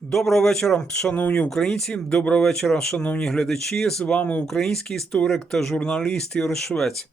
Доброго вечора, шановні українці. Доброго вечора, шановні глядачі. З вами український історик та журналіст Ігор Швець.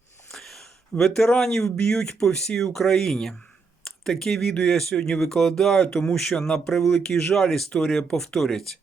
Ветеранів б'ють по всій Україні. Таке відео я сьогодні викладаю, тому що на превеликий жаль історія повторюється.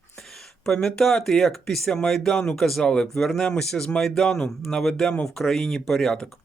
Пам'ятаєте, як після Майдану казали, вернемося з Майдану, наведемо в країні порядок.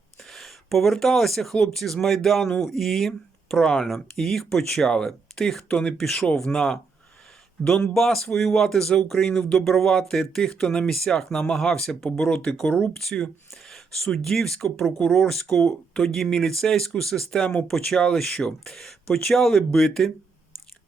Поверталися хлопці з Майдану і правильно, і їх почали. Тих, хто не пішов на Донбас воювати за Україну вдобрувати, тих, хто на місцях намагався побороти корупцію, суддівську, прокурорську, тоді міліцейську систему почали що? Почали бити,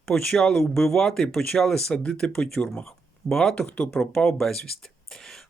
почали вбивати і почали садити по тюрмах. Багато хто пропав безвісти.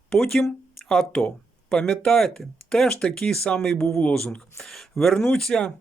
Потім АТО. Пам'ятаєте, теж такий самий був лозунг. Вернуться,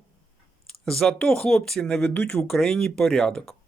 зато хлопці не ведуть в Україні порядок.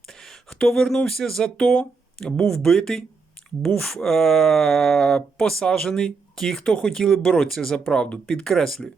Хто вернувся за то, був битий, був е- посаджений. Ті, хто хотіли боротися за правду, підкреслюю,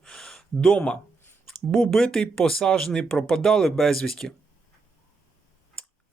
дома був битий, посаджений, пропадали безвісті.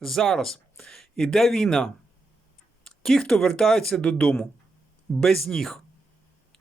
Зараз іде війна. Ті, хто вертаються додому, без ніг.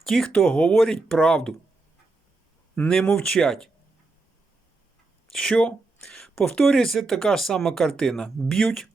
Ті, хто говорять правду, не мовчать. Що? Повторюється така ж сама картина. Б'ють,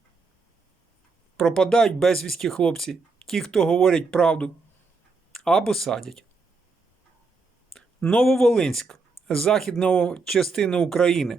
пропадають безвісті хлопці, ті, хто говорять правду, або садять. Нововолинськ, західна частина України.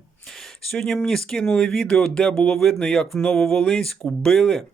Сьогодні мені скинули відео, де було видно, як в Нововолинську били,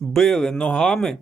били ногами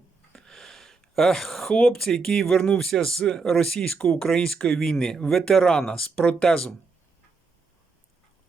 хлопця, який вернувся з російсько-української війни, ветерана з протезом.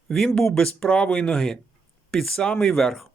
Він був без правої ноги під самий верх.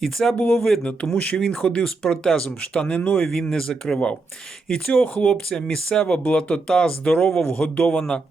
І це було видно, тому що він ходив з протезом, штаниною він не закривав. І цього хлопця місцева блатота, здорова, вгодована,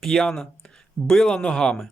п'яна, била ногами.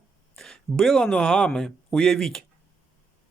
Била ногами, уявіть,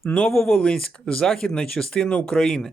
Нововолинськ, західна частина України.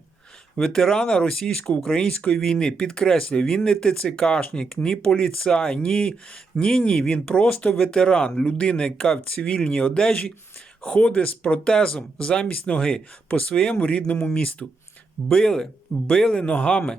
Ветерана російсько-української війни. Підкреслюю, він не ТЦКшник, ні поліцай, ні, ні, ні. Він просто ветеран, людина, яка в цивільній одежі ходить з протезом замість ноги по своєму рідному місту. Били, били ногами.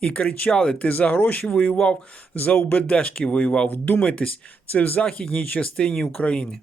І кричали: ти за гроші воював, за УБДшки воював. Вдумайтесь, це в західній частині України.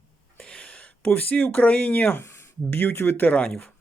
По всій Україні б'ють ветеранів.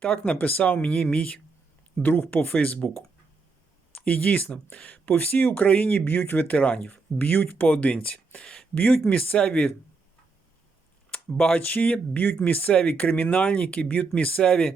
Так написав мені мій друг по Фейсбуку. І дійсно, по всій Україні б'ють ветеранів, б'ють поодинці, б'ють місцеві багачі, б'ють місцеві кримінальники, б'ють місцеві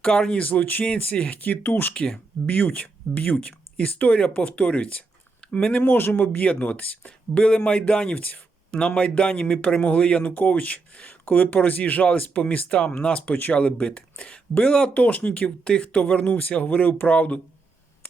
карні злочинці, тітушки б'ють, б'ють. Історія повторюється. Ми не можемо об'єднуватись. Били майданівців. На Майдані ми перемогли Янукович. Коли пороз'їжджались по містам, нас почали бити. Били атошників, тих, хто вернувся, говорив правду.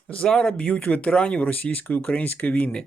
Зараз б'ють ветеранів російсько-української війни.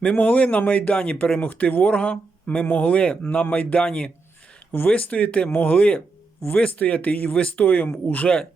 Ми могли на Майдані перемогти ворога. Ми могли на Майдані вистояти, могли вистояти і вистоїмо уже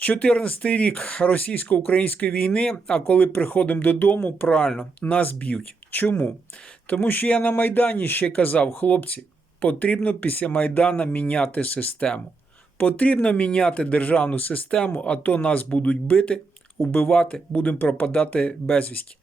14-й рік російсько-української війни. А коли приходимо додому, правильно, нас б'ють. Чому? Тому що я на Майдані ще казав, хлопці, потрібно після Майдана міняти систему. Потрібно міняти державну систему, а то нас будуть бити, убивати, будемо пропадати безвісті.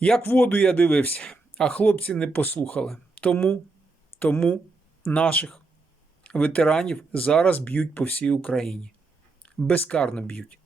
Як воду я дивився, а хлопці не послухали. Тому, тому наших ветеранів зараз б'ють по всій Україні. Безкарно б'ють.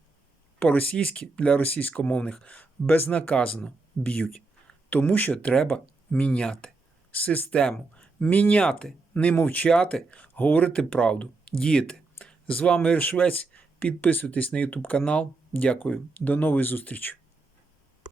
По-російськи для російськомовних безнаказано б'ють. Тому що треба міняти систему, міняти, не мовчати, говорити правду, діяти. З вами Іршвець. Підписуйтесь на YouTube канал. Дякую. До нової зустрічі.